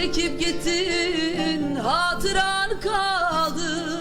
çekip gittin hatıran kaldı.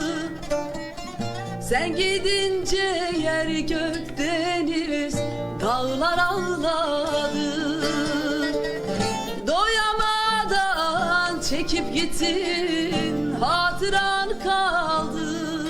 Sen gidince yer gök deniz dağlar ağladı. Doyamadan çekip gittin hatıran kaldı.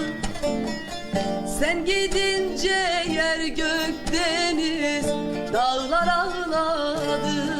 Sen gidince yer gök deniz dağlar ağladı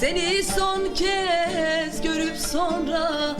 Seni son kez görüp sonra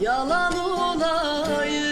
yalan olayım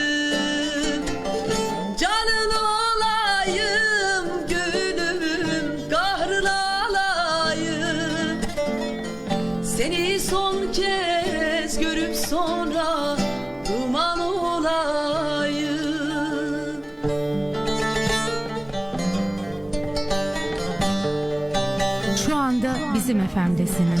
anda bizim efemdesiniz.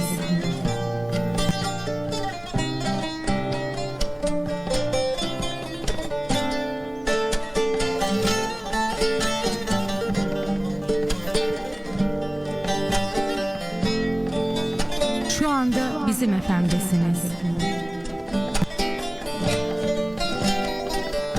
Şu anda bizim efemdesiniz.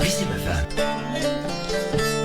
Bizim efendim.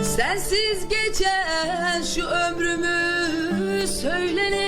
Sensiz geçen şu ömrümü söyle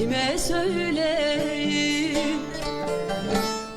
kime söyleyeyim?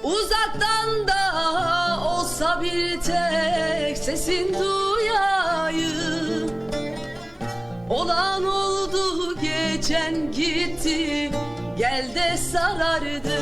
Uzaktan da olsa bir tek sesin duyayım. Olan oldu geçen gitti Gel de sarardı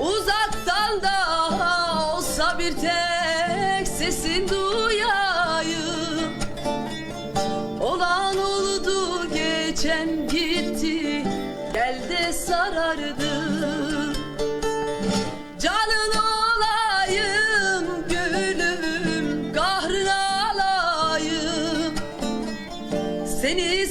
Uzaktan da olsa bir tek sesin duyayım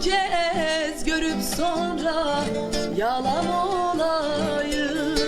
kez görüp sonra yalan olayım.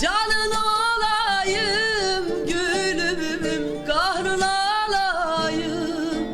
Canın olayım gülüm kahrın alayım.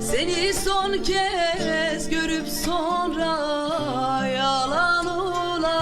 Seni son kez görüp sonra yalan olayım.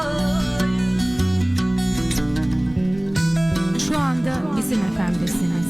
Şu anda bizim efemdesiniz.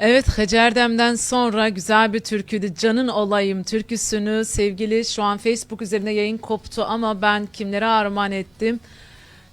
Evet Hecerdem'den sonra güzel bir türküydü. Canın olayım türküsünü sevgili şu an Facebook üzerinde yayın koptu ama ben kimlere armağan ettim?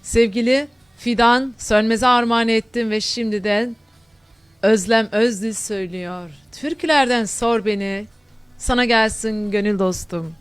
Sevgili Fidan Sönmez'e armağan ettim ve şimdi de Özlem Özdil söylüyor. Türkülerden sor beni, sana gelsin gönül dostum.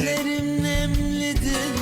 Gözlerim nemlidir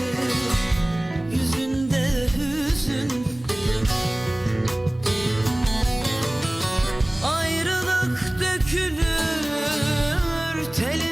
yüzünde hüzün. Ayrılık dökülür telinden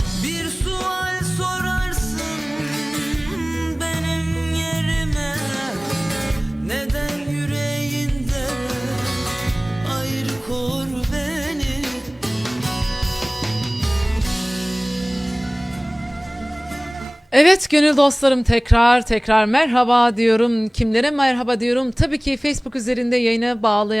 Evet gönül dostlarım tekrar tekrar merhaba diyorum. Kimlere merhaba diyorum? Tabii ki Facebook üzerinde yayına bağlayan